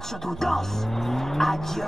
surtout danse. Adieu.